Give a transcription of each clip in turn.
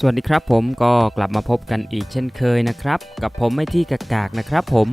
สวัสดีครับผมก็กลับมาพบกันอีกเช่นเคยนะครับ กับผมไม่ที่กากากนะครับผม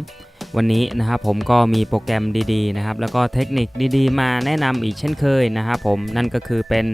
วันนี้นะครับผมก็มีโปรแกรมดีๆนะครับ แล้วก็เทคนิคดีๆ มาแนะนำอีกเช่นเคยนะครับผมนั่นก็คือเป็น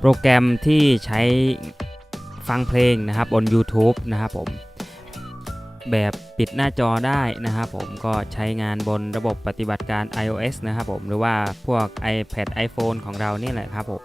โปรแกรมที่ใช้ฟังเพลงนะครับบน YouTube นะครับผม แบบปิดหน้าจอได้นะครับผมก็ใช้งานบนระบบปฏิบัติการ iOS นะครับผมหรือว่าพวก iPad iPhone ของเรานี่แหละครับผม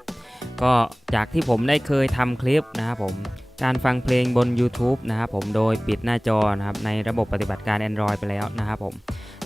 ก็จากที่ผมได้เคยทำคลิปนะครับผมการฟังเพลงบน YouTube นะครับผมโดยปิดหน้าจอนะครับในระบบปฏิบัติการ Android ไปแล้วนะครับผม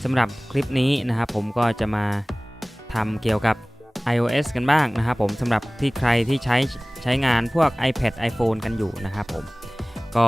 สำหรับคลิปนี้นะครับผมก็จะมาทำเกี่ยวกับ iOS กันบ้างนะครับผมสำหรับที่ใครที่ใช้ใช้งานพวก iPad iPhone กันอยู่นะครับผมก็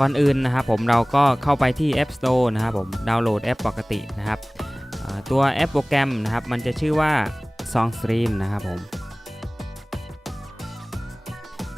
ก่อนอื่นนะครับผมเราก็เข้าไปที่ App Store นะครับผมดาวน์โหลดแอปปกตินะครับตัวแอปโปรแกรมนะครับมันจะชื่อว่า Songstream นะครับผม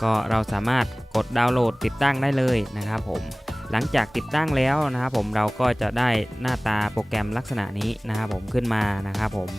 ก็เราสามารถกดดาวน์โหลดติดตั้งได้เลยนะครับผมหลังจากติดตั้งแล้วนะครับผมเราก็จะได้หน้าตาโปรแกรมลักษณะนี้นะครับผมขึ้นมานะครับผม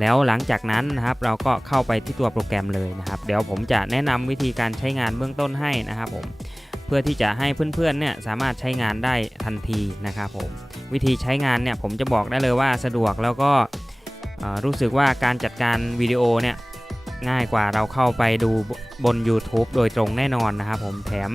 แล้วหลังจากนั้นนะครับเราก็เข้าไปที่ตัวโปรแกรมเลยนะครับ เดี๋ยวผมจะแนะนำวิธีการใช้งานเบื้องต้นให้นะครับผม พื่อที่จะให้เพื่อนๆเนี่ยสามารถใช้งานได้ทันทีนะครับผมวิธีใช้งานเนี่ยผมจะบอกได้เลยว่าสะดวกแล้วก็รู้สึกว่าการจัดการวิดีโอเนี่ยง่ายกว่าเราเข้าไปดูบน YouTube โดยตรงแน่นอนนะครับผมแถม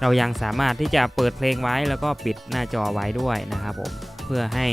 เรายังสามารถที่จะเปิดเพลงไว้แล้วก็ปิดหน้าจอไว้ด้วยนะครับผมเพื่อให้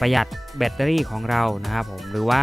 ประหยัดแบตเตอรี่ของเรานะครับผมหรือว่า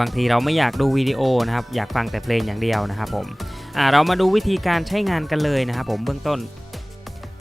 บางทีเราไม่อยากดูวิดีโอนะครับอยากฟังแต่เพลงอย่างเดียวนะครับผม อ่าเรามาดูวิธีการใช้งานกันเลยนะครับผมเบื้องต้น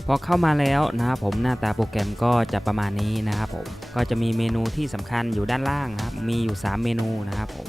พอเข้ามาแล้วนะครับผมหน้าตาโปรแกรมก็จะประมาณนี้นะครับผมก็จะมีเมนูที่สำคัญอยู่ด้านล่างนะครับมีอยู่ 3 เมนูนะครับผม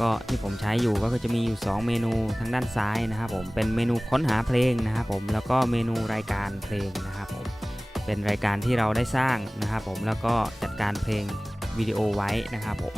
ก็ที่ผมใช้อยู่ก็จะมีอยู่ 2 เมนูทางด้านซ้ายนะครับผมเป็นเมนูค้นหาเพลงนะครับผมแล้วก็เมนูรายการเพลงนะครับผมเป็นรายการที่เราได้สร้างนะครับผมแล้วก็จัดการเพลงวิดีโอไว้นะครับผม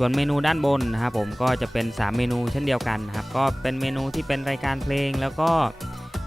ส่วนเมนูด้านบนนะครับผมก็จะเป็น 3 เมนูเช่นเดียวกันนะครับก็เป็นเมนูที่เป็นรายการเพลง แล้วก็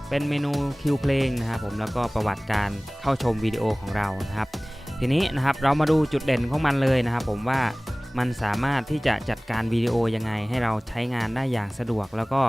เป็นเมนูคิวเพลงนะครับผมแล้วก็ประวัติการเข้าชมวิดีโอของเรานะครับ ทีนี้นะครับเรามาดูจุดเด่นของมันเลยนะครับ ผมว่ามันสามารถที่จะจัดการวิดีโอยังไง ให้เราใช้งานได้อย่างสะดวกแล้วก็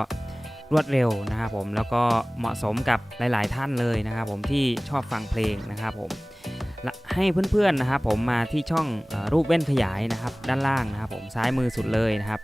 รวดเร็วนะครับผมแล้วก็เหมาะสมกับหลาย ๆ ท่านเลยนะครับ ผมที่ชอบฟังเพลงนะครับผม ให้เพื่อนๆนะครับผมมาที่ช่องอรูปเว้นขยายนะครับด้านล่างนะครับผมซ้ายมือสุดเลยนะครับ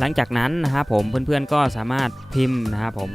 หลังจากนั้นนะครับผมเพื่อนๆก็สามารถพิมพ์นะครับผม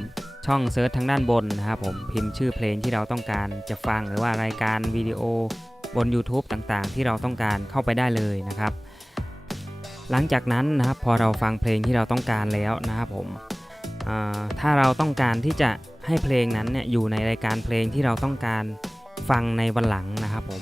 ช่องเซิร์ชทางด้านบนนะครับผมพิมพ์ชื่อเพลงที่เราต้องการจะฟังหรือว่ารายการวิดีโอบน YouTube ต่างๆ ที่เราต้องการเข้าไปได้เลยนะครับ หลังจากนั้นนะครับพอเราฟังเพลงที่เราต้องการแล้วนะครับผมถ้าเราต้องการที่จะให้เพลงนั้นเนี่ยอยู่ในรายการเพลงที่เราต้องการ ฟังในวันหลังนะครับผม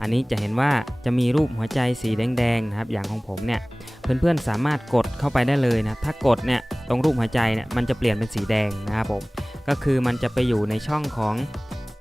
อันนี้จะเห็นว่าจะมีรูปหัวใจสีแดงๆนะครับ อย่างของผมเนี่ยเพื่อนๆสามารถกดเข้าไปได้เลยนะถ้ากดเนี่ยตรงรูปหัวใจเนี่ยมันจะเปลี่ยนเป็นสีแดงนะครับผมก็คือมันจะไปอยู่ในช่องของ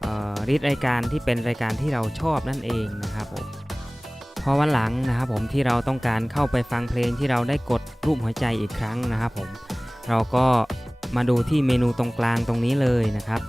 ออรีดรายการที่เป็นรายการที่เราชอบนั่นเองนะครับผมพอวันหลังนะครับผมที่เราต้องการเข้าไปฟังเพลงที่เราได้กดรูปหัวใจอีกครั้งนะครับผมเราก็มาดูที่เมนูตรงกลางตรงนี้เลยนะครับ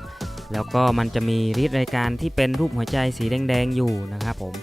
แล้วก็มันจะมีรีดรายการที่เป็นรูปหัวใจสีแดงๆอยู่นะครับผม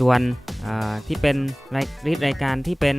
ส่วนที่เป็นรีดรายการที่เป็น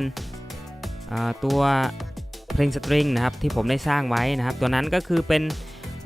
ตัวเพลงสตริงนะครับที่ผมได้สร้างไว้นะครับ ตัวนั้นก็คือเป็น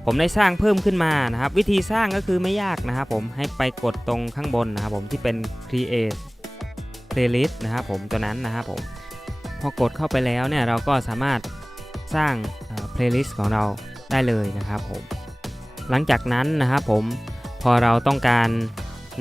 ผมได้สร้างเพิ่มขึ้นมานะครับ วิธีสร้างก็คือไม่ยากนะครับ ผมให้ไปกดตรงข้างบนนะครับ ผมที่เป็น create playlist นะครับผมตัวนั้นนะครับผมพอกดเข้าไปแล้วเนี่ยเราก็สามารถสร้างเอ่อ playlist ของเราได้เลยนะครับผม หลังจากนั้นนะครับผมพอเราต้องการ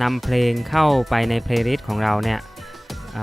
นำเพลงเข้าไปใน playlist ของเราเนี่ย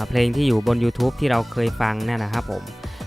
เพลงที่อยู่บน YouTube ที่เราเคยฟังเนี่ยนะครับผม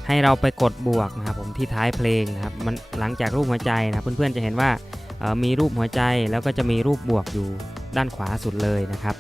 ให้เราไปกดบวกนะครับผมที่ท้ายเพลงนะครับมันหลังจากรูปหัวใจนะเพื่อนๆจะเห็นว่ามีรูปหัวใจแล้วก็จะมีรูปบวกอยู่ด้านขวาสุดเลยนะครับ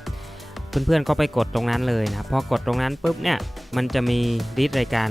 เพื่อนๆก็ไปกดตรงนั้นเลยนะครับพอกดตรงนั้นปุ๊บเนี่ยมันจะมีลิสต์รายการ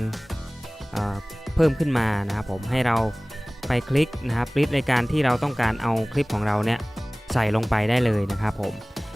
เเพิ่มขึ้นมานะครับผมให้เรา ไปคลิกนะครับลิสต์รายการที่เราต้องการเอาคลิปของเราเนี่ยใส่ลงไปได้เลยนะครับผม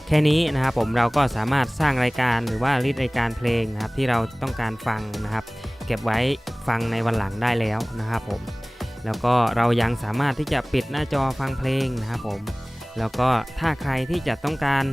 แค่นี้นะครับผมเราก็สามารถสร้างรายการหรือว่าลิสต์รายการเพลงนะครับที่เราต้องการฟังนะครับ เก็บไว้ฟังในวันหลังได้แล้วนะครับผมแล้วก็เรายังสามารถที่จะปิดหน้าจอฟังเพลงนะครับผมแล้วก็ถ้าใครที่จะต้องการ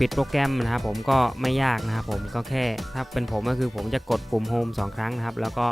ปิดโปรแกรมนะครับผมก็ไม่ยากนะครับผมก็แค่ถ้าเป็นผมก็คือผมจะกดปุ่ม Home 2ครั้งนะครับ แล้วก็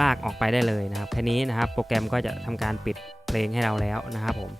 ลากออกไปได้เลยนะครับแค่นี้นะครับโปรแกรมก็จะทำการปิดเพลงให้เราแล้วนะครับผม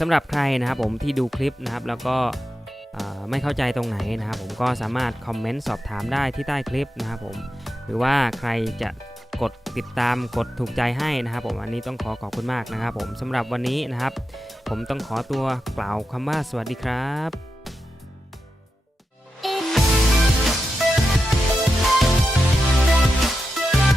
สำหรับใครนะครับผมที่ดูคลิปนะครับแล้วก็ไม่เข้าใจตรงไหนนะครับผมก็สามารถคอมเมนต์สอบถามได้ที่ใต้คลิปนะครับผมหรือว่าใครจะกดติดตามกดถูกใจให้นะครับ ผมอันนี้ต้องขอขอบคุณมากนะครับ ผมสำหรับวันนี้นะครับ ผมต้องขอตัวกล่าวคำว่าสวัสดีครับ